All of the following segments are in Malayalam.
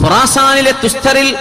ഖുറാസാനിലെ തുസ്തറിൽ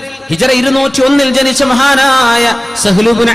ജനിച്ച മഹാനായ സഹ്ലുബിൻ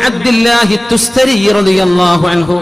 തുസ്തരി റളിയല്ലാഹു അൻഹു.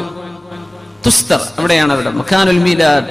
തുസ്തർ അവിടെയാണ് അവിടെ മക്കാനുൽ മീലാദ്.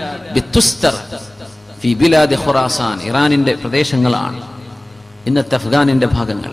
ഖുറാസാൻ ഇറാനിന്റെ പ്രദേശങ്ങളാണ്. ഇന്നത്തെ അഫ്ഗാനിന്റെ ഭാഗങ്ങൾ.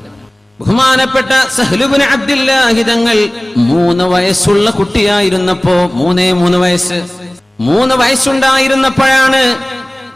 ബഹുമാനപ്പെട്ട സഹലുബുന അബ്ദില്ലാഹി തങ്ങൾ മൂന്ന് വയസ്സുള്ള കുട്ടിയായിരുന്നപ്പോ മൂന്നേ മൂന്ന് വയസ്സ്. മൂന്ന് വയസ്സുണ്ടായിരുന്നപ്പോഴാണ്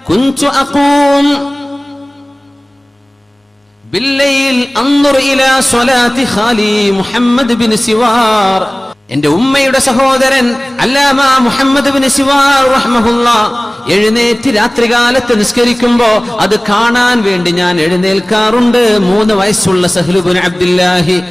കുഞ്ചു അക്കൂം എന്റെ ഉമ്മയുടെ സഹോദരൻ അല്ലാമ മുഹമ്മദ് ബിൻ സിവാർ എഴുന്നേറ്റ് രാത്രികാലത്ത് നിസ്കരിക്കുമ്പോ അത് കാണാൻ വേണ്ടി ഞാൻ എഴുന്നേൽക്കാറുണ്ട്. മൂന്ന് വയസ്സുള്ള സഹ്ലുബിൻ അബ്ദുല്ലാഹി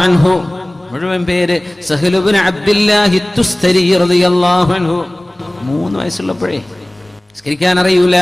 അൻഹു. മുഴുവൻ പേര് സഹലുബിൻ അബ്ദുല്ലാഹി തുസ്തരി റളിയല്ലാഹു അൻഹു. മൂന്ന് വയസ്സുള്ളപ്പോഴേ. നിസ്കരിക്കാൻ അറിയൂല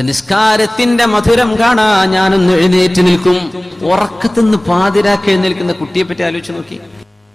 നിസ്കാരത്തിന്റെ മധുരം കാണാ ഞാനൊന്ന് എഴുന്നേറ്റ് നിൽക്കും. ഉറക്കത്തുനിന്ന് പാതിരാക്കി എഴുന്നേൽക്കുന്ന കുട്ടിയെ പറ്റി ആലോചിച്ച് നോക്കി.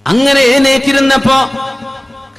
അങ്ങനെ എഴുന്നേറ്റിരുന്നപ്പോ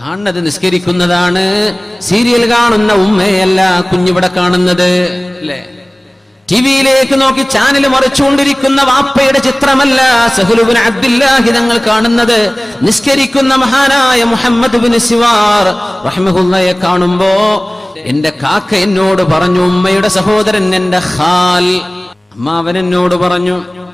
കാണുന്നത് നിസ്കരിക്കുന്നതാണ്. സീരിയൽ കാണുന്ന ഉമ്മയല്ല കുഞ്ഞിവിടെ കാണുന്നത്. അല്ലേ? ടിവിയിലേക്ക് നോക്കി ചാനൽ മറിച്ചുകൊണ്ടിരിക്കുന്ന വാപ്പയുടെ ചിത്രമല്ല സഹലുബിൻ അബ്ദുല്ലാഹി തങ്ങൾ കാണുന്നത്. നിസ്കരിക്കുന്ന മഹാനായ മുഹമ്മദ് ബിൻ സിവാർ റഹ്മുല്ലയെ കാണുമ്പോ എന്റെ കാക്ക എന്നോട് പറഞ്ഞു ഉമ്മയുടെ സഹോദരൻ എന്റെ ഹാൽ അമ്മാവൻ എന്നോട് പറഞ്ഞു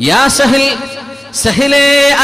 യാ സഹിൽ സഹിലേ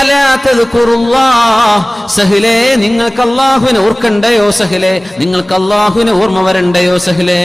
സഹിലേ നിങ്ങൾക്ക് അള്ളാഹുവിനെ ഓർക്കണ്ടയോ സഹിലേ? നിങ്ങൾക്ക് അള്ളാഹുവിനെ ഓർമ്മ വരണ്ടയോ സഹിലേ?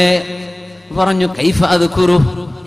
പറഞ്ഞു കൈഫ അത് കുറു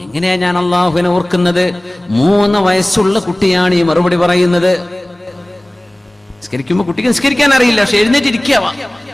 എങ്ങനെയാ ഞാൻ അള്ളാഹുവിനെ ഓർക്കുന്നത്? മൂന്ന് വയസ്സുള്ള കുട്ടിയാണ് ഈ മറുപടി പറയുന്നത്. നിസ്കരിക്കുമ്പോ കുട്ടിക്ക് നിസ്കരിക്കാൻ അറിയില്ല പക്ഷെ എഴുന്നേറ്റിരിക്കാവ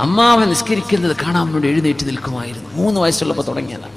അമ്മാവൻ നിസ്കരിക്കുന്നത് കാണാൻ വേണ്ടി എഴുന്നേറ്റ് നിൽക്കുമായിരുന്നു. മൂന്ന് വയസ്സുള്ളപ്പോ തുടങ്ങിയതാണ്.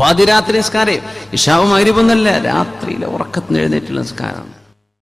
പാതിരാത്രി നിസ്കാരം. ഇഷാവും അരിപ്പൊന്നല്ല രാത്രിയിലെ ഉറക്കത്തിന് എഴുന്നേറ്റുള്ള നിസ്കാരമാണ്